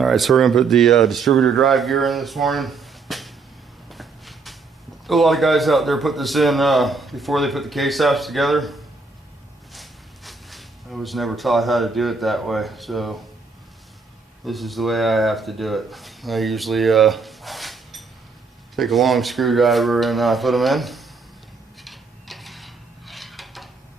All right, so we're gonna put the uh, distributor drive gear in this morning. A lot of guys out there put this in uh, before they put the case halves together. I was never taught how to do it that way, so this is the way I have to do it. I usually uh, take a long screwdriver and uh, put them in.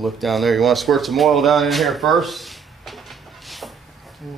Look down there. You want to squirt some oil down in here first.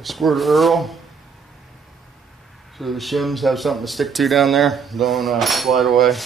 Squirt of Earl. So the shims have something to stick to down there. Don't uh, slide away.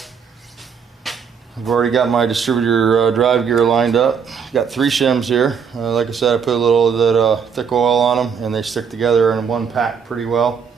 I've already got my distributor uh, drive gear lined up. Got three shims here. Uh, like I said, I put a little of that uh, thick oil on them and they stick together in one pack pretty well.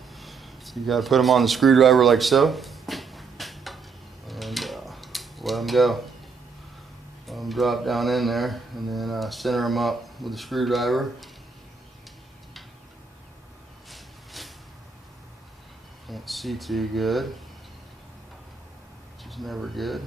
So you got to put them on the screwdriver like so. And uh, let them go. Let them drop down in there and then uh, center them up with the screwdriver. Can't see too good, which is never good.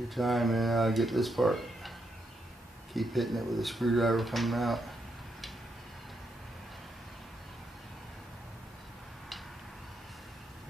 Your time and uh, get this part. Keep hitting it with a screwdriver coming out.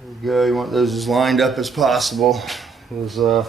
There you go. You want those as lined up as possible. Because uh,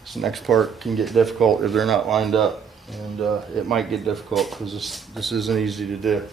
this next part can get difficult if they're not lined up. And uh, it might get difficult because this, this isn't easy to do.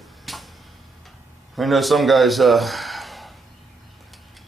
I know some guys uh,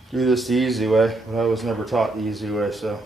do this the easy way, but I was never taught the easy way, so.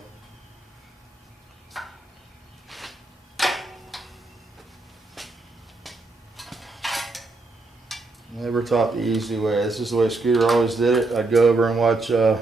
Never taught the easy way. This is the way Scooter always did it. I'd go over and watch uh,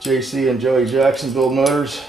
JC and Joey Jackson build motors.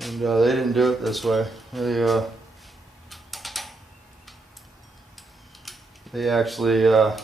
And uh, they didn't do it this way. They, uh, they actually uh,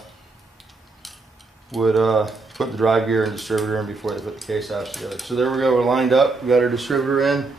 would uh, put the drive gear and distributor in before they put the case halves together. So there we go, we're lined up. We got our distributor in.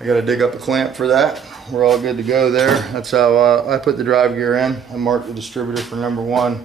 I got to dig up a clamp for that. We're all good to go there. That's how uh, I put the drive gear in. I marked the distributor for number one.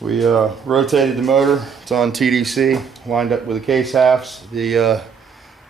We uh, rotated the motor. It's on TDC, lined up with the case halves. The uh,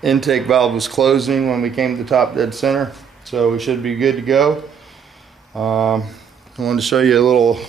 intake valve was closing when we came to the top dead center, so we should be good to go. Um, I wanted to show you a little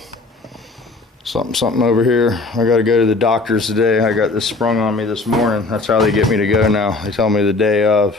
something something over here. I got to go to the doctor's today. I got this sprung on me this morning. That's how they get me to go now. They tell me the day of.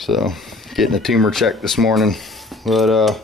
So, getting a tumor check this morning. But, uh,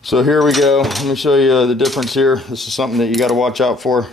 so here we go. Let me show you uh, the difference here. This is something that you got to watch out for.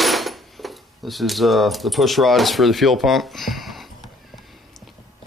This is uh, the push rods for the fuel pump.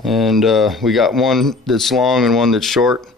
And uh, we got one that's long and one that's short.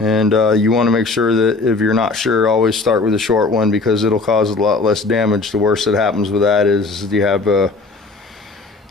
And uh, you want to make sure that if you're not sure, always start with the short one because it'll cause a lot less damage. The worst that happens with that is you have uh,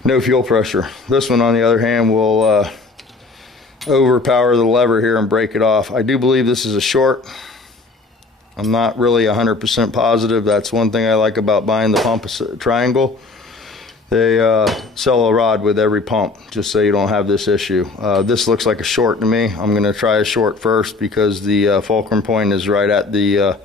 no fuel pressure. This one, on the other hand, will uh, overpower the lever here and break it off. I do believe this is a short. I'm not really 100% positive. That's one thing I like about buying the pump triangle. They uh, sell a rod with every pump, just so you don't have this issue. Uh, this looks like a short to me. I'm going to try a short first because the uh, fulcrum point is right at the uh,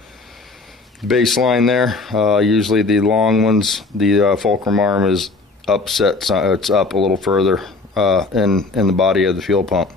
baseline there. Uh, usually the long ones, the uh, fulcrum arm is upset, so it's up a little further in, in the body of the fuel pump.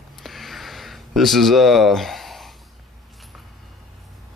This is a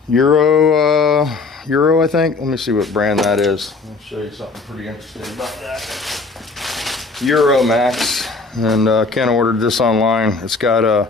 Euro Euro, I think. Let me see what brand that is. I'll show you something pretty interesting about that. Euro Max, and uh, Ken ordered this online. It's got uh,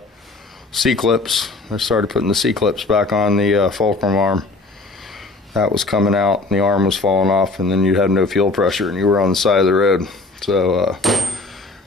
C-clips. I started putting the C-clips back on the uh, fulcrum arm. That was coming out, and the arm was falling off, and then you had no fuel pressure, and you were on the side of the road. So uh,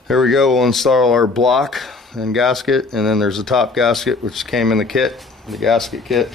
here we go. We'll install our block and gasket, and then there's the top gasket, which came in the kit, the gasket kit.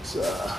It's uh,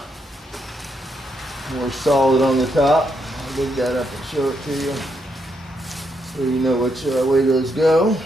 more solid on the top. I'll dig that up and show it to you so you know which uh, way those go.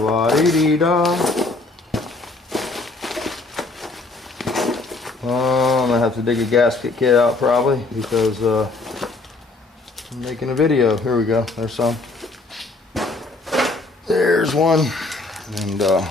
La-di-di-da. Well, I'm gonna have to dig a gasket kit out probably because uh, I'm making a video. Here we go. There's some. There's one. And uh,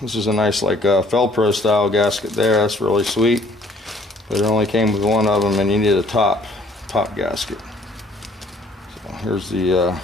this is a nice like uh, Felpro style gasket there. That's really sweet. But it only came with one of them and you need a top, top gasket. So here's the uh,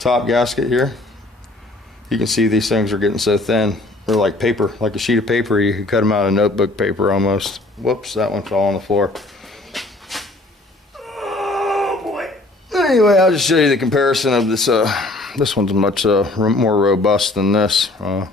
top gasket here. You can see these things are getting so thin. They're like paper, like a sheet of paper. You could cut them out of notebook paper almost. Whoops, that one fell on the floor. Oh boy. Anyway, I'll just show you the comparison of this. Uh, this one's much uh, more robust than this. Uh,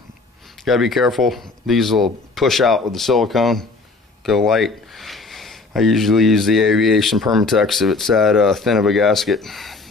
Got to be careful. These will push out with the silicone, go light. I usually use the Aviation Permatex if it's that uh, thin of a gasket.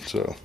So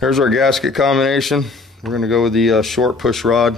there's our gasket combination. We're going to go with the uh, short push rod.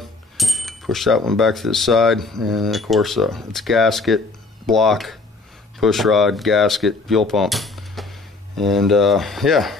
Push that one back to the side. And of course, uh, it's gasket, block, push rod, gasket, fuel pump. And uh, yeah,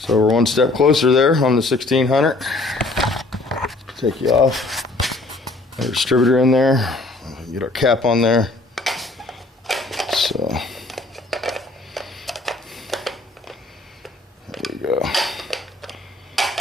so we're one step closer there on the 1600. Take you off. Our distributor in there. Get our cap on there. So there we go.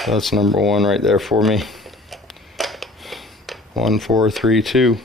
That's number one right there for me. One, four, three, two.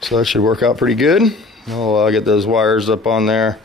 So that should work out pretty good. I'll uh, get those wires up on there.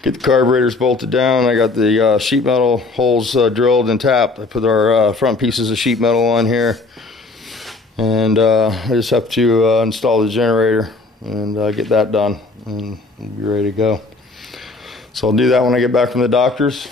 Get the carburetors bolted down. I got the uh, sheet metal holes uh, drilled and tapped. I put our uh, front pieces of sheet metal on here and uh, I just have to uh, install the generator and get that done and we'll be ready to go. So I'll do that when I get back from the doctor's.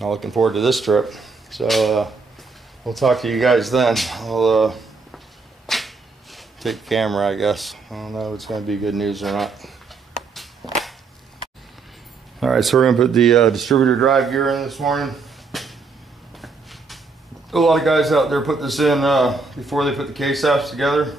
I'm looking forward to this trip. So we'll talk to you guys then. I'll take camera, I guess. I don't know if it's going to be good news or not. All right, so we're going to put the uh, distributor drive gear in this morning a lot of guys out there put this in uh, before they put the case halves together.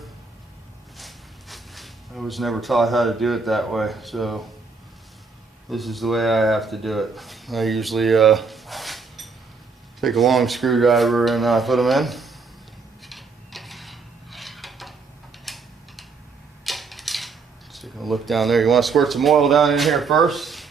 I was never taught how to do it that way, so this is the way I have to do it. I usually uh, take a long screwdriver and uh, put them in. Just taking a look down there. You want to squirt some oil down in here first.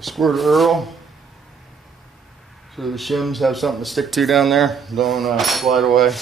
Squirt Earl. So the shims have something to stick to down there. Don't uh, slide away.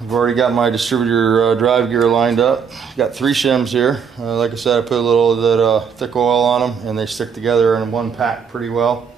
I've already got my distributor uh, drive gear lined up. Got three shims here. Uh, like I said, I put a little of that uh, thick oil on them and they stick together in one pack pretty well.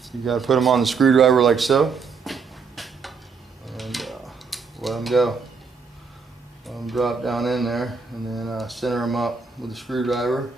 So you got to put them on the screwdriver like so. And uh, let them go. Drop down in there and then uh, center them up with a screwdriver.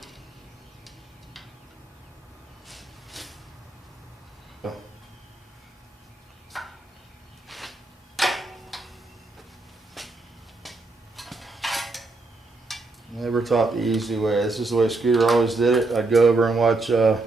Never taught the easy way. This is the way Scooter always did it. I'd go over and watch uh,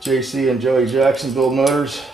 JC and Joey Jackson build motors.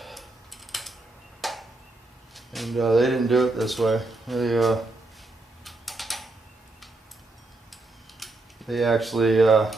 And uh, they didn't do it this way. They, uh, they actually uh,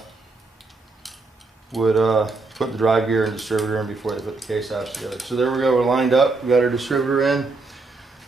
would uh, put the drive gear and distributor in before they put the case halves together. So there we go, we're lined up. We got our distributor in.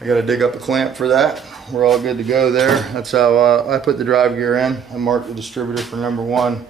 I got to dig up a clamp for that. We're all good to go there. That's how uh, I put the drive gear in. I marked the distributor for number one.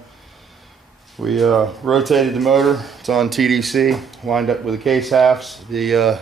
We uh, rotated the motor. It's on TDC. Lined up with the case halves. The uh,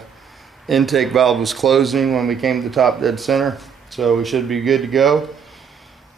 intake valve was closing when we came to the top dead center. So we should be good to go.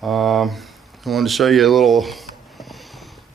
Um, I wanted to show you a little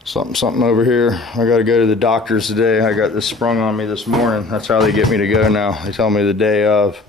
something something over here. I got to go to the doctor's today. I got this sprung on me this morning. That's how they get me to go now. They tell me the day of.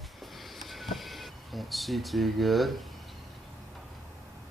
Can't see too good,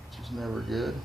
which is never good.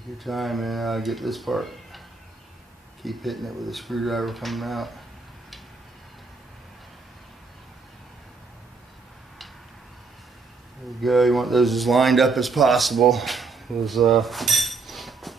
Take your time and uh, get this part. Keep hitting it with a screwdriver coming out. There you go. You want those as lined up as possible. Because uh,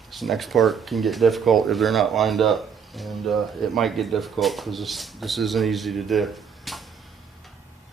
this next part can get difficult if they're not lined up. And uh, it might get difficult because this, this isn't easy to do.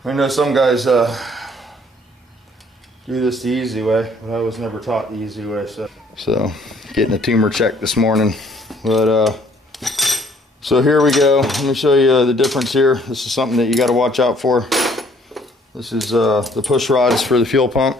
I know some guys uh, do this the easy way, but I was never taught the easy way. So, so getting a tumor check this morning. But uh, so here we go. Let me show you uh, the difference here. This is something that you got to watch out for. This is uh, the push rods for the fuel pump.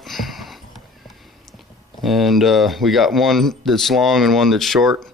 And uh, we got one that's long and one that's short.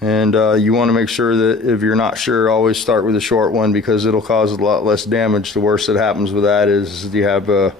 And uh, you want to make sure that if you're not sure, always start with the short one because it'll cause a lot less damage. The worst that happens with that is you have uh,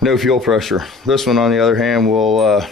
no fuel pressure. This one, on the other hand, will uh,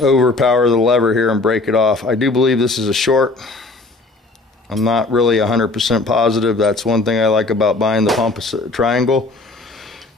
overpower the lever here and break it off. I do believe this is a short. I'm not really 100% positive. That's one thing I like about buying the pump triangle.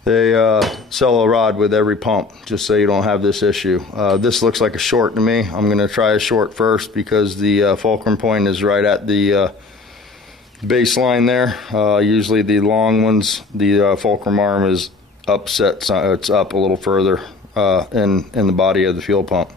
They uh, sell a rod with every pump, just so you don't have this issue. Uh, this looks like a short to me. I'm going to try a short first because the uh, fulcrum point is right at the uh, baseline there. Uh, usually the long ones, the uh, fulcrum arm is upset, it's up a little further in, in the body of the fuel pump.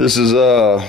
This is a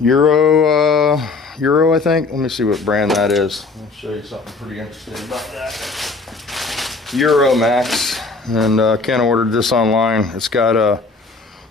Euro Euro, I think. Let me see what brand that is. Me show you something pretty interesting about that. Euro Max, and uh, Ken ordered this online. It's got uh,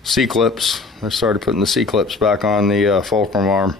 C-clips. I started putting the C-clips back on the uh, fulcrum arm.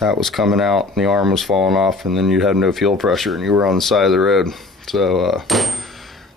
That was coming out, and the arm was falling off, and then you had no fuel pressure, and you were on the side of the road. So uh,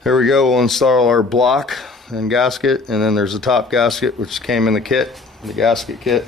here we go. We'll install our block and gasket, and then there's the top gasket, which came in the kit, the gasket kit.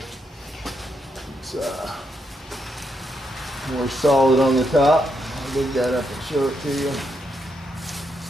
It's uh, more solid on the top. I'll dig that up and show it to you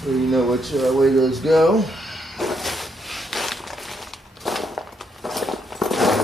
so you know which uh, way those go.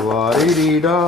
La-dee-dee-da.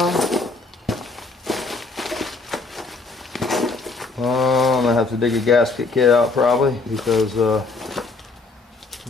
Oh, I'm gonna have to dig a gasket kit out probably because uh,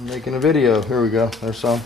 I'm making a video. Here we go. There's some.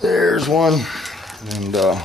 There's one. And uh,